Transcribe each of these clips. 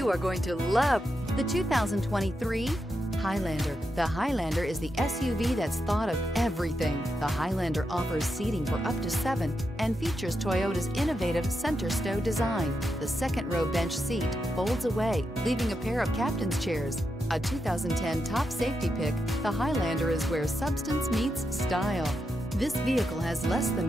You are going to love the 2023 Highlander. The Highlander is the SUV that's thought of everything. The Highlander offers seating for up to seven and features Toyota's innovative center stow design. The second row bench seat folds away, leaving a pair of captain's chairs. A 2010 top safety pick, the Highlander is where substance meets style. This vehicle has less than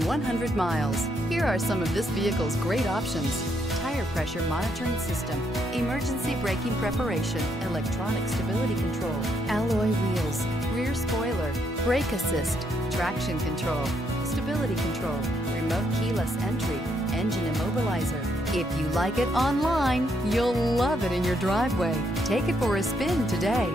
100 miles. Here are some of this vehicle's great options tire pressure monitoring system, emergency braking preparation, electronic stability control, alloy wheels, rear spoiler, brake assist, traction control, stability control, remote keyless entry, engine immobilizer. If you like it online, you'll love it in your driveway. Take it for a spin today.